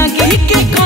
aquí que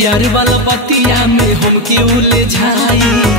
प्यार वाला बतिया में हम के उले जाई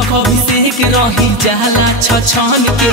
अभिषेक रही जाला छछन के।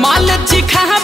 माल जी खा